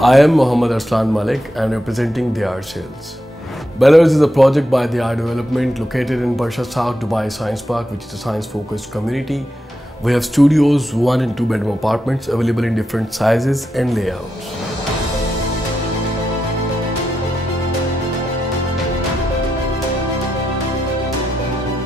I am Mohammad Arslan Malik and representing Deyaar Sales. Bella Rose is a project by Deyaar Development located in Barsha South Dubai Science Park, which is a science-focused community. We have studios, one and two bedroom apartments available in different sizes and layouts.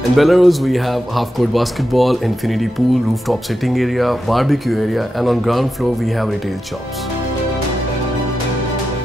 In Bella Rose, we have half-court basketball, infinity pool, rooftop sitting area, barbecue area, and on ground floor we have retail shops.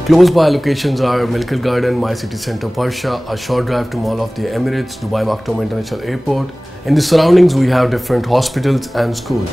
Close by locations are Miracle Garden, My City Centre Barsha, a short drive to Mall of the Emirates, Dubai Maktoum International Airport. In the surroundings, we have different hospitals and schools.